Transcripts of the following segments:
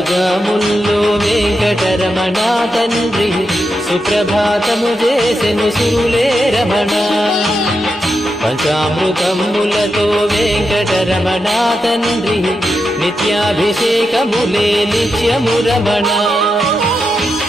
యుగముల్లో వెంకటరమణ తండ్రి సుప్రభాతము చేసెను సురులే రమణ. పంచామృతములతో వెంకటరమణ తండ్రి నిత్యాభిషేకములే నిత్యము రమణ.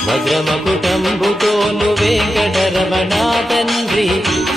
వజ్రమకుటంబుతోను వెంకటరమణ తండ్రి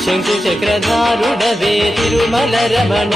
శంకు చక్రధారుడవే తిరుమల రమణ.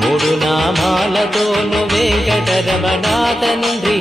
మూడు నామాలతో వెంకటరమణ తండ్రి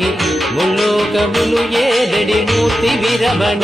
ముల్లోకములు ఏదడి మూర్తి విరమణ.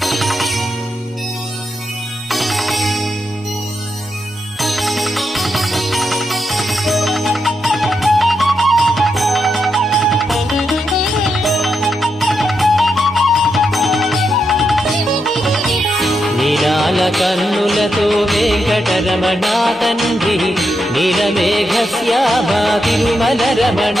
రమణ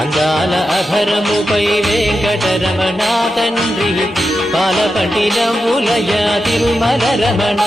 అందాల అధరముపై వెంకటరమణ తండ్రి పాలపట్టినములయ తిరుమల రమణ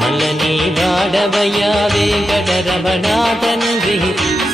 మల్లని వాడవయ్య వెంకటరమణ తండ్రి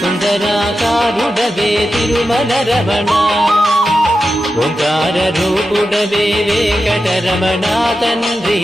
సుందరాకారుడవే తిరుమల రమణ ఓంకార రూపుడవే వెంకటరమణ తండ్రి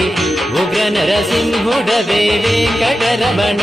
ఉగ్ర నరసింహుడవే వెంకటరమణ వెంకటరమణ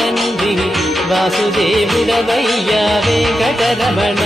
వాసుదేవుడవయ్యా వెంకటరమణ.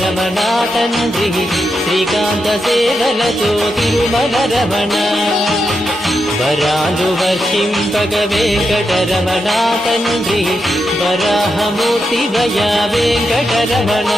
రమణ తండ్రి శ్రీకాంత సేవలతో తిరుమల రమణ వరాలు వర్షింపగ వెంకట రమణ తండ్రి వరాహమూర్తి వయ వెంకట రమణ.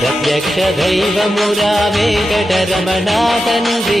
ప్రత్యక్ష దైవమురా వెంకట రమణ తండ్రి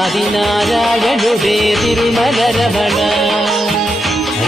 ఆదినారాయణుడే తిరుమల రమణ.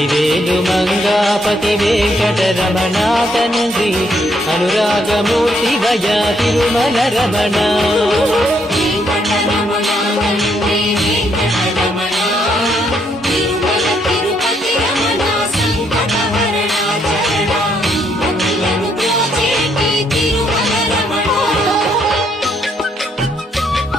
శ్రీవేణు మంగాపతి వెంకటరమణ తండ్రి అనురాగమూర్తి వయ తిరుమల రమణ.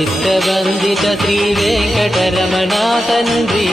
చిత్తవందిత వందిత శ్రీ వెంకటరమణ తండ్రి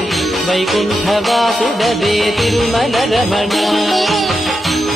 వైకుంఠవాసుడవే తిరుమల రమణ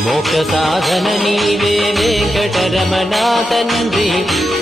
మోక్ష సాధన నీవే వెంకటరమణ తండ్రి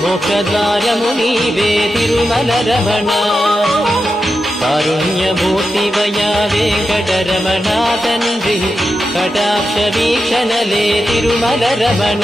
మోక్షద్వారము నీవే తిరుమల రమణ కారుణ్యమూర్తి వయా వెంకటరమణ తండ్రి కటాక్ష వీక్షణలే తిరుమల రమణ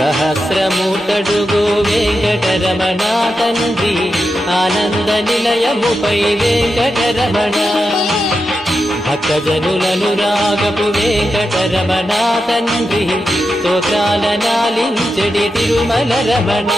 సహస్రమూర్తడుగో వెంకటరమణ తండ్రి ఆనంద నిలయముపై వెంకటరమణ. భక్తజనులను రాగపు వెంకటరమణ తండ్రి స్తోత్రాల నాలించడి తిరుమల రమణ.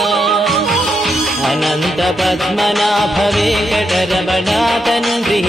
అనంత పద్మనాభ వెంకటరమణ తండ్రి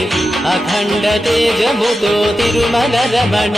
అఖండ తేజముతో తిరుమల రమణ.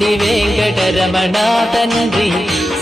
బుద్ధులనిచ్చడి వెంకటరమణ తండ్రి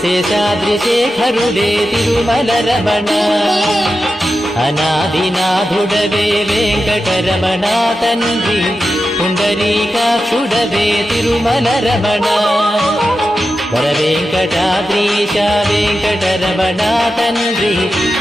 శేషాద్రి శేఖరుడే తిరుమల రమణ అనాదినాథుడవే వెంకటరమణ తండ్రి పుండరీకాక్షుడవే తిరుమల రమణ వర వెంకటాద్రీశ వెంకటరమణ తండ్రి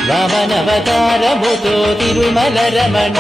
వామనవతారముతో తిరుమల రమణ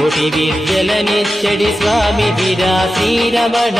కోటి విద్యలనిచ్చడి స్వామి విరా శ్రీరమణ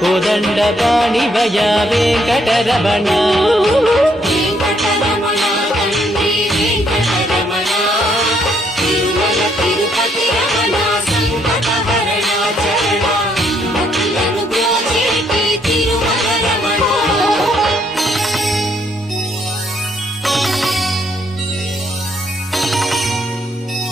కోదండ పాణివయ వెంకటరమణ వెంకటరమణ.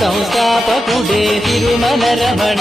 సంస్థాపకుడే తిరుమల రమణ.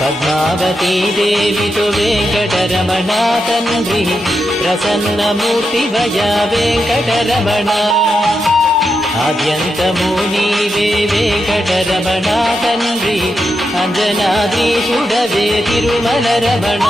పద్మావతీ దేవితో వెంకటరమణ తండ్రి ప్రసన్నమూర్తి భయ వెంకటరమణ. ఆద్యంతము నీవే వెంకటరమణ తండ్రి అంజనాద్రీషుడవే తిరుమల రమణ.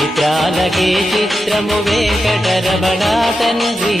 చిత్రాలకే చిత్రము వెంకటరమణ తండ్రి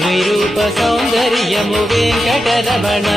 నిరూప సౌందర్యము వెంకటరమణ.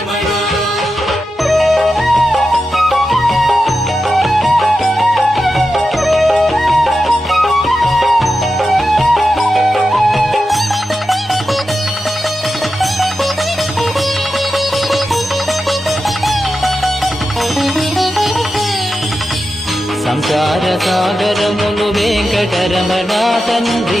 సంసార సాగరమును వెంకటరమణ తండ్రి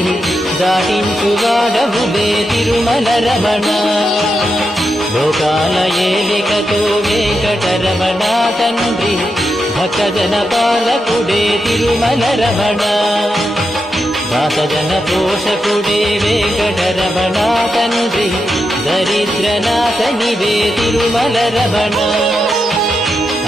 దాటించువాడవులే తిరుమల రమణ లోకాల ఏలికతో వెంకటరమణ తండ్రి భక్తజన పాలకుడే తిరుమల రమణ దాసజన పోషకుడే వెంకటరమణ తండ్రి దరిద్రనాథనివే తిరుమల రమణ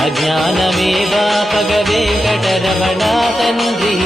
अज्ञानमेवा भगवेङ्कटरमणा सन्धिः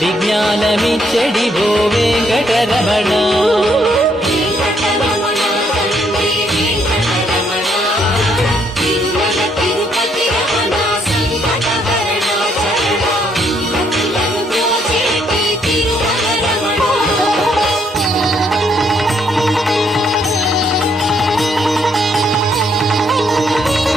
विज्ञानमिच्छडि भो वेङ्कटरमणा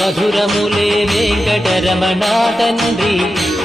మధురములే వెంకటరమణ తండ్రి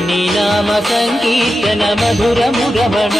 నీ నామ సంకీర్తన మధురము రమణ.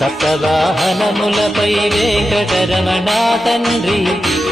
సప్తవాహనములపై వెంకటరమణ తండ్రి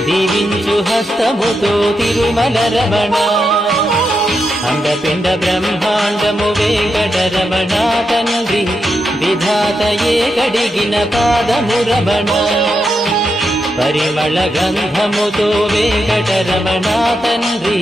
దీవించు హస్తముతో తిరుమల రమణ. అండపిండ బ్రహ్మాండము వెంకటరమణ తండ్రి విధాత ఏ కడిగిన పాదము రమణ. పరిమళ గంధముతో వెంకటరమణ తండ్రి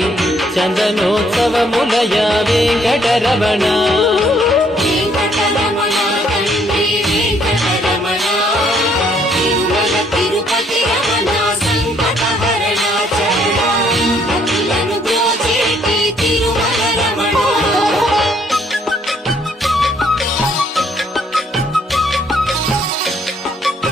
చందనోత్సవములయ వెంకటరమణ వెంకటరమణ.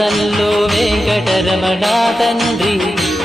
నల్లో వెంకటరమణ తండ్రి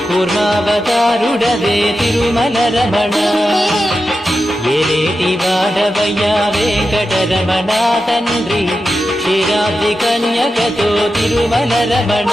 కూర్మావతారుడవే తిరుమల రమణ. ఏలేటి వాడవయ్యా వెంకటరమణ తండ్రి క్షీరాబ్ది కన్యకతో తిరుమల రమణ.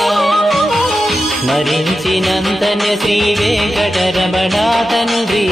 స్మరించినంతనే శ్రీ వెంకటరమణ తండ్రి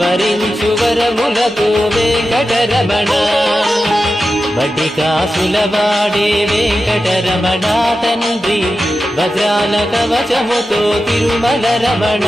వరించు వరములతో వెంకటరమణ. వడ్డి కాసుల వెంకటరమణ తండ్రి భద్రాల కవచముతో తిరుమల రమణ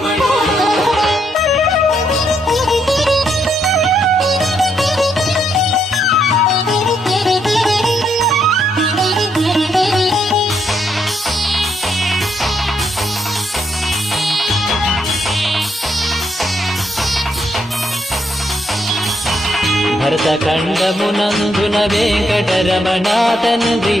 భరతఖండమునందున వెంకటరమణ తండ్రి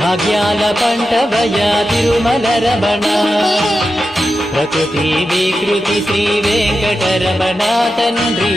భాగ్యాల పంటవయ తిరుమల రమణ. ప్రకృతి వికృతి శ్రీ వెంకటరమణ తండ్రి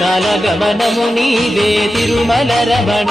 కాలగమనము నీవే తిరుమల రమణ.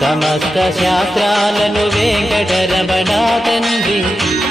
సమస్త శాస్త్రాలను వెంకటరమణ తండ్రి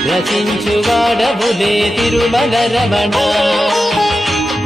రచించువాడవులే తిరుమల రమణ.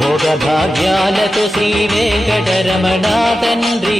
భోగభాగ్యాలతో శ్రీ వెంకటరమణ తండ్రి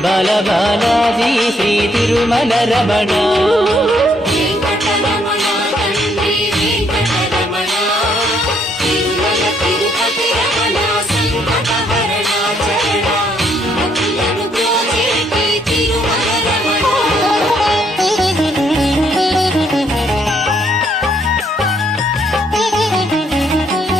బలబాలాజీ శ్రీ తిరుమల రమణ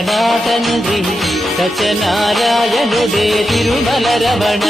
వెంకటరమణ తండ్రి సత్యనారాయణుడే తిరుమల రమణ.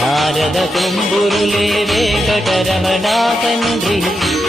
నారద తుంబురులే వెంకటరమణ తండ్రి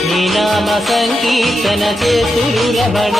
నీ సంకీర్తన చేతురు రమణ.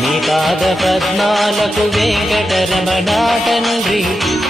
నీ పాద పాద పద్మాలకు వెంకటరమణ తండ్రి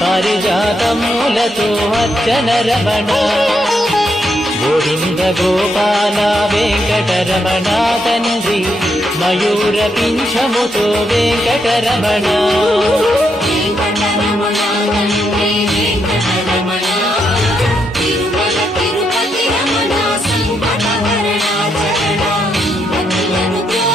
పారిజాతములతో అర్చన రమణ. గోవింద గోపాల వెంకటరమణ మయూర పింఛముతో వెంకటరమణ.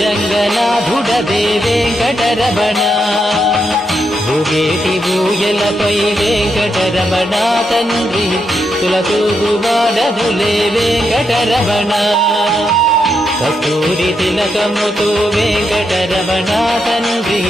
శ్రీరంగనాథుడదే వెంకటరమణ భూగేటి భూయలపై వెంకటరమణ తండ్రి తులతూగు వాడదులే వెంకటరమణ. కస్తూరి తిలకముతో వెంకటరమణ తండ్రి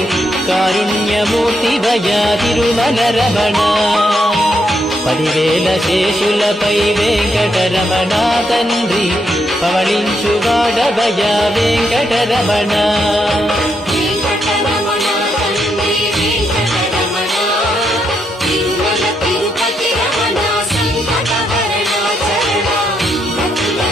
కారుణ్యమూర్తి వయా తిరుమల రమణ పదివేల శేషులపై వెంకటరమణ తండ్రి పవళించువాడభయ వెంకటరమణ.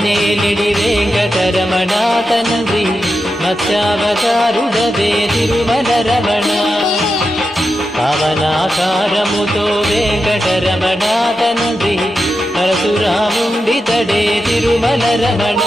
ముల్లోకములనేలిడి వెంకటరమణ తండ్రి మత్స్యావతారుడవే తిరుమల రమణ పవనాకారముతో వెంకటరమణ తండ్రి పరశురాముండితడే తిరుమల రమణ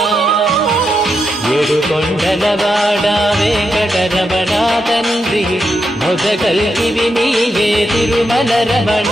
ఏడు కొండలవాడ వెంకటరమణ తండ్రి మొదకల్కివి నీవే తిరుమల రమణ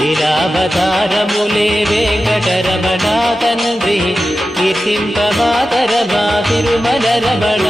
లీలావతారములే వెంకటరమణ తండ్రి కీర్తింపమాతరమా తిరుమల రమణ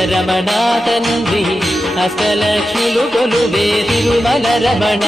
వెంకటరమణ తండ్రి అష్టలక్ష్ములు కొలువే తిరుమల రమణ.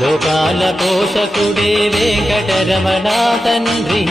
లోకాల పోషకుడే వెంకట వెంకటరమణ తండ్రి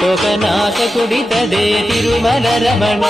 శోకనాశకుడి తడే తిరుమల రమణ.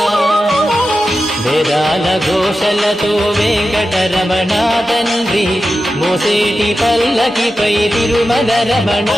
వేదాల ఘోషలతో వెంకట వెంకటరమణ తండ్రి మోసేటి పల్లకిపై తిరుమల రమణ.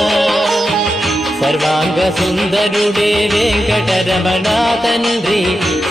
సర్వాంగ సుందరుడే వెంకటరమణ తండ్రి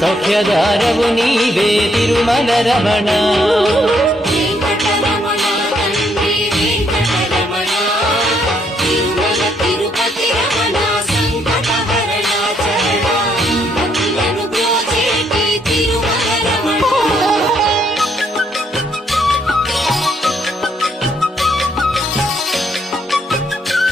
సౌఖ్యదారవు నీవే తిరుమల రమణ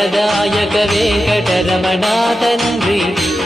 అభీష్టవరదాయక వెంకటరమణ తండ్రి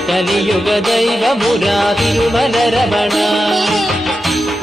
కలియుగ దైవమురా తిరుమల రమణ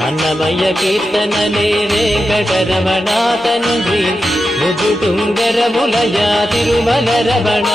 అన్నమయ్య కీర్తనలే వెంకటరమణ తండ్రి ముద్దుటుంగరములయ తిరుమల రమణ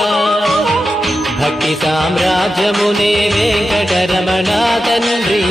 భక్తి సామ్రాజ్యమునే వెంకటరమణ తండ్రి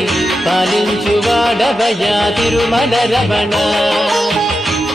పాలించువాడవయ తిరుమల రమణ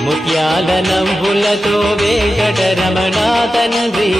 ముత్యాల నంబులతో వెంకటరమణ తండ్రి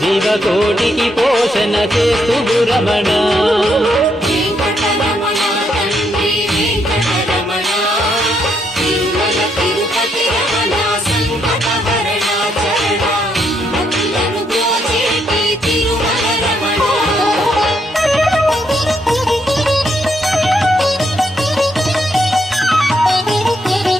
జీవకోటికి పోషణ చేస్తూ రమణ.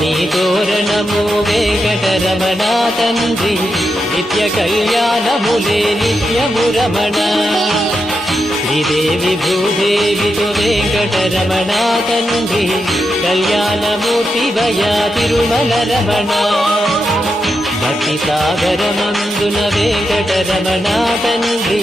నీ తోరణము వెంకటరమణ తండ్రి నిత్య కళ్యాణములే నిత్యము రమణ. శ్రీదేవి భూదేవితో వెంకటరమణ తండ్రి కళ్యాణమూర్తి వయ తిరుమల రమణ. భక్తి సాగరమందున వెంకటరమణ తండ్రి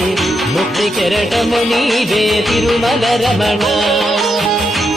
ముక్తి కెరటము నీవే తిరుమల రమణ.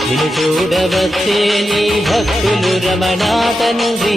నిన్ను చూడవచ్చే నీ భక్తులు రమణ తండ్రి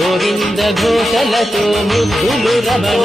గోవింద ఘోషలతో ముగ్గులు రమణ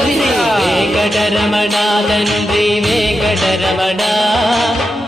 తండ్రి వెంకటరమణ. తండ్రి వెంకటరమణ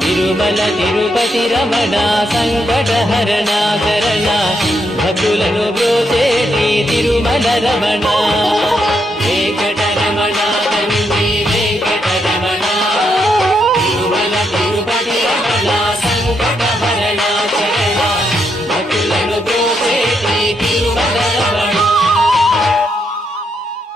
తిరుమల తిరుపతి రమణ సంకట సంకటహరణ శరణ. భక్తులను బ్రోచేటి తిరుమల రమణ.